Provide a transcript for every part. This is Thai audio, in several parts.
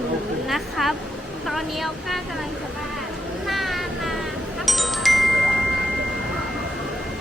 นนะครับ ตอนนี้เอาก้ากำลังจะมานานาครับ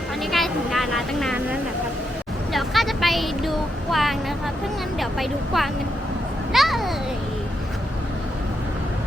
ตอนนี้ใกล้ถึงนานาตั้งนานแล้วนะครับ เดี๋ยวก้าจะไปดูกวางนะครับถ้างั้นเดี๋ยวไปดูกวางกันเลย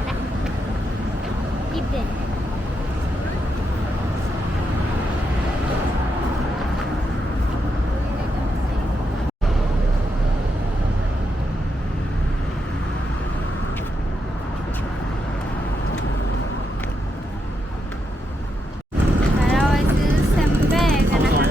นะรีบเดิน เราไปซื้อแซมเบ้กันนะคะ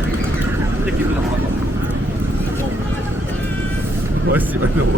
จะกินหรอ ไม่รู้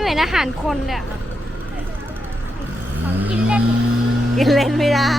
เหมือนอาหารคนเลยอะของกินเล่น กินเล่นไม่ได้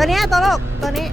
ตัวนี้ตัวลูกตัวนี้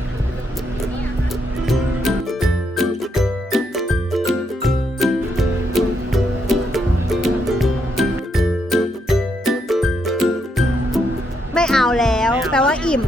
ไม่เอาแล้วแปลว่าอิ่ม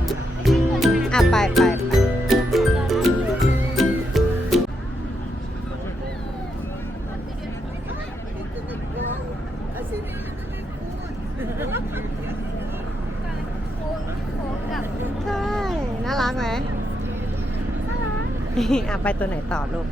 อะไปตัวไหนต่อลูก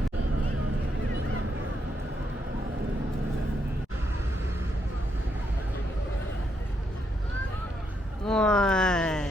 ว้าย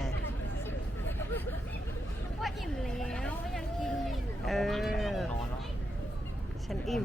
ว่าอิ่มแล้วยังกินอยู่เออ ฉันอิ่ม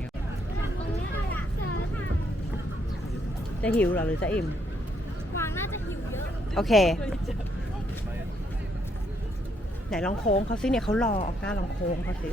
จะหิวเหรอหรือจะอิ่มกวางน่าจะหิวเยอะ โอเค ไหนลองโค้งเขาสิเนี่ยเขารอออกหน้าลองโค้งเขาสิ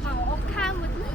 เหมาอกข้ามหมดเลย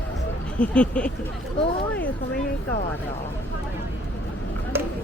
โอ้ยเขาไม่ให้กอดเหรอ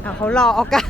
เอาเขารอออกกัน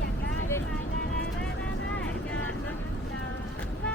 อยากได้ได้ได้ได้ได้ได้ได้ไป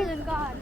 อื่นก่อน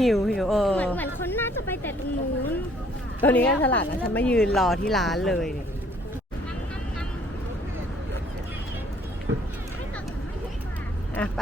หิวหิวเออ เหมือนเหมือนคนน่าจะไปแต่ตรงนู้นตัวนี้ก็ฉลาดนะฉันมายืนรอที่ร้านเลยเนี่ยอะไป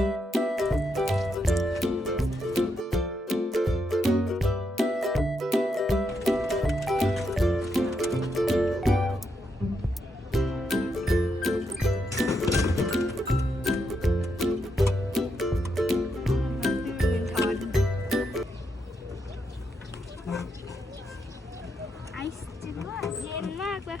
อซ์จริงว่าเย็นมากเลย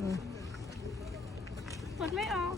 อืมกดไม่ออก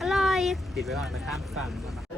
อร่อยปิดไว้ก่อนไปข้ามฝั่ง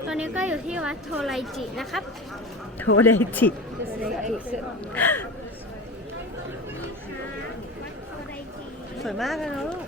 ตอนนี้ก็อยู่ที่วัดโทไลจินะครับ โทเดจิวัดโทไลจิ สวยมากเลยนะลูก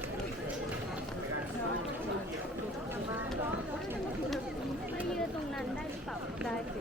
ไปยืนตรงนั้นได้หรือเปล่า ได้สิ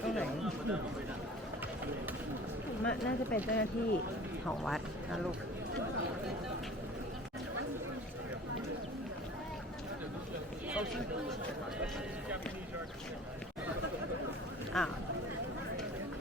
ตรงไหนมา น่าจะเป็นเจ้าหน้าที่ของวัดนะลูกอ้าว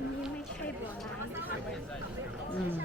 นนี้ไม่ใช่บ่อน้ำนอืม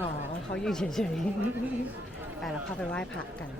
อ๋อเขาอยู่เฉยๆไปแล้วเข้าไปไหว้พระกัน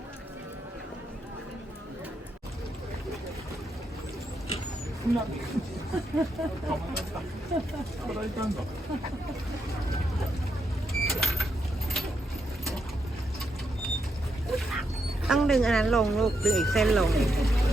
ต้องดึงอันนั้นลงลูกดึงอีกเส้นลงดึง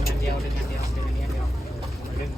อันเดียวดึงอันเดียวดึงอันเดียวดึง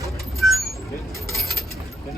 ดึงดึง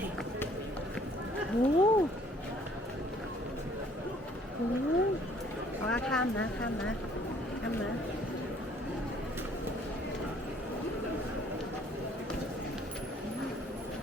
อีก โอ้โหโอ้โหเอาละข้ามนะ ข้ามนะ ข้ามนะ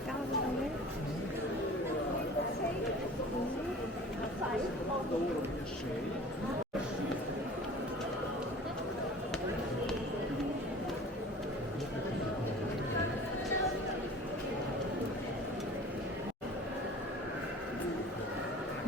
ก้าวไปเลย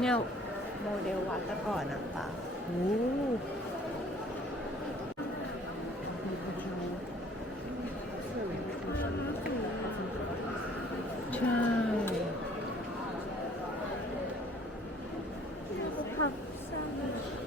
เนี่ยโมเดลวัดแต่ก่อนอะป่ะโอ้ใช่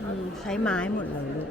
อืมใช้ไม้หมดเลยลูก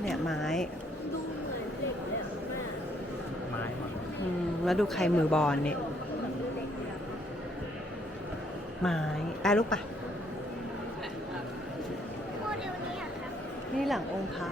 เนี่ยไม้ ไม้หมดอืมแล้วดูใครมือบอลเนี่ย ไม้ไปลูกปะโมเดลนี้อะครับ นี่หลังองค์พระ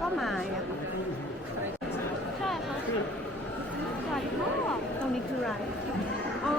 ก็ไม้อะค่ะใช่ครับใช่มากตรงนี้คืออะไร อ๋อ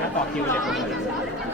ถ้าต่อคิวเดี๋ยวผมเ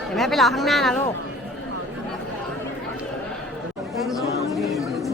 ดี๋ยวแม่ไปรอข้างหน้านะลูก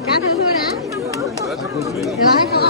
การทำดูนะ เดี๋ยวเราให้เขาอ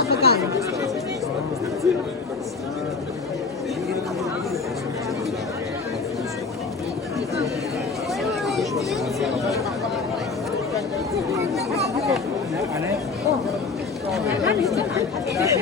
อก ไปก่อน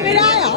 ไม่ได้เหรอ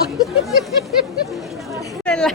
เป็นไร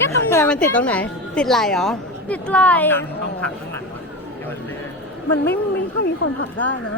ก็ตรงแต่มันติดตรงไหน ติดไหลเหรอ ติดลายต้องผลักข้างหลังก่อนเดี๋ยวมันไม่ได้มันไม่ไม่ค่อยมีคนผลักได้นะ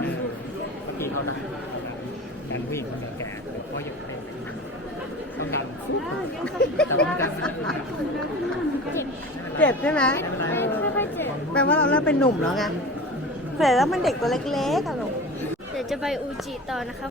เมื่อกี้เขาดันดันผู้หญิงคนแก่ๆเพราะอยู่ในต้องการแต่ว่ามันจะเจ็บใช่ไหมไม่ค่อยเจ็บแปลว่าเราเริ่มเป็นหนุ่มแล้วไงเสร็จแล้วมันเด็กตัวเล็กๆอะลูกเดี๋ยวจะไปอูจิต่อนะครับ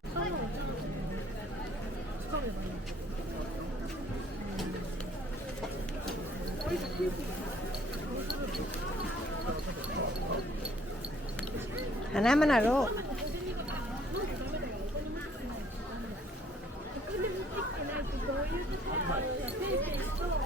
หันหน้ามาหน่อยลูก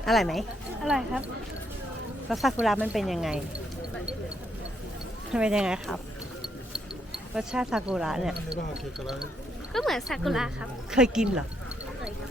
อร่อยไหมอะไรครับ แล้วซากุระมันเป็นยังไง มันเป็นยังไงครับ รสชาติซากุระเนี่ย ก็เหมือนซากุระครับเคยกินเหรอเลยครับ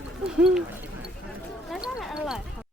แล้วก็อร่อยครับ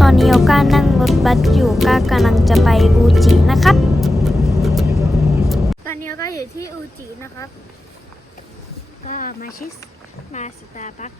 ตอนนี้โอก้านั่งรถบัสอยู่ก้ากำลังจะไปอูจินะครับ ตอนนี้โอก้าอยู่ที่อูจินะครับ ก็มาชิสมาสตาร์บัค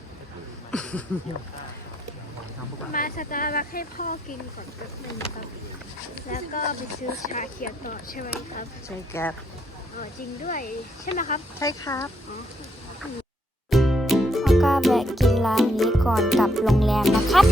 มาสตาร์บัคให้พ่อกินก่อนแป๊บนึงครับ แล้วก็ไปซื้อชาเขียวต่อใช่ไหมครับใช่แก๊บอ๋อจริงด้วยใช่ไหมครับใช่ครับออก้าแวะกินร้านนี้ก่อนกลับโรงแรมนะครับ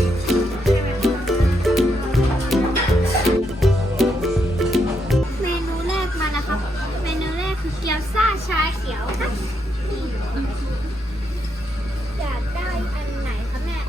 เมนูแรกมาแล้วครับ เมนูแรกคือเกี๊ยวซ่าชาเขียวครับนี่อยากได้อันไหนครับแม่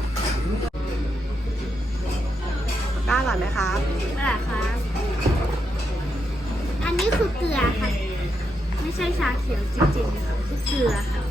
ก้าอร่อยไหมครับอะไรครับ อันนี้คือเกลือครับไม่ใช่ชาเขียวจริงๆครับคือเกลือครับ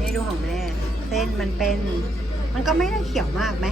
นี่ดูของแม่เส้นมันเป็น มันก็ไม่ได้เขียวมากไหม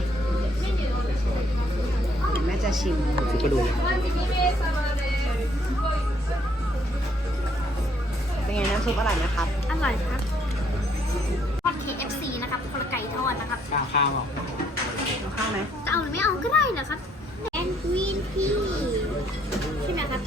เดี๋ยวแม่จะชิมซุปกระดูกเป็นไงน้ำซุปอร่อยไหมครับ อร่อยครับทอด KFC นะครับคนละไก่ทอดนะครับกล้าข้าวหรอกเอาข้าวไหมจะเอาหรือไม่เอาก็ได้เหรอครับแอนกรีน พีใช่ไหมครับ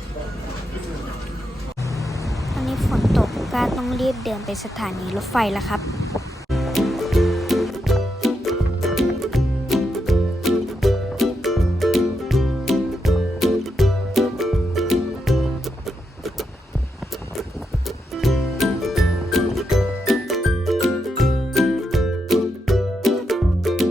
ตอนนี้ฝนตกก็ต้องรีบเดินไปสถานีรถไฟแล้วครับ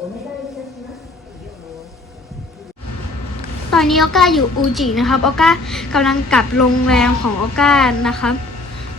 ตอนนี้ออกาอยู่อูจินะครับออกากำลังกลับโรงแรมของออกานะครับ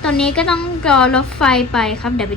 ตอนนี้ก็ต้องรอรถไฟไปครับ เดี๋ยว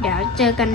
เดี๋ยวเจอกัน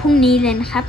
พรุ่งนี้เลยนะครับ